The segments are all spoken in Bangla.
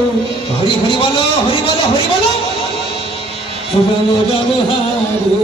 হরি হরি বলো হরি বলো হরি বলো। রাম রাম হরে।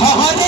হরে হরে।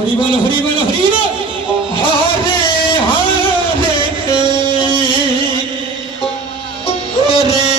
হরিবল হরিবল হরিবল। হরে হরে। হরে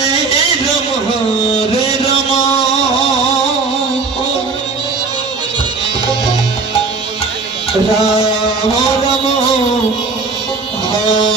রম হরে রম। রাম রম। হরে।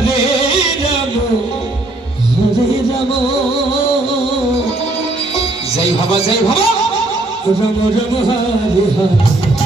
হরে রাম হরে রাম জয় বাবা জয় বাবা রাম রাম হরে হরে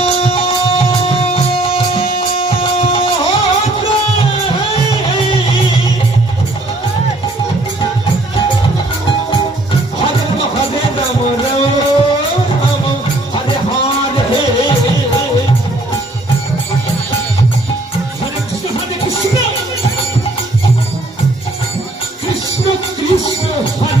Krishna.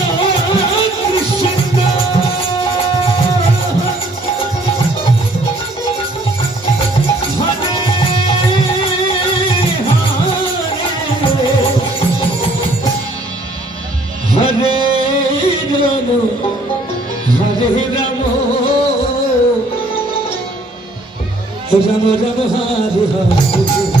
तुझ्या माझ्या महारी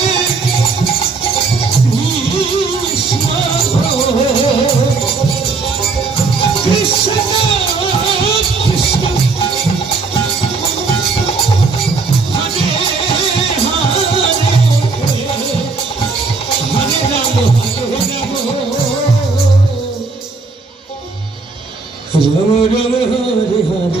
Ram Ram Hare Hare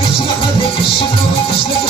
Krishna Hare Krishna Krishna Krishna.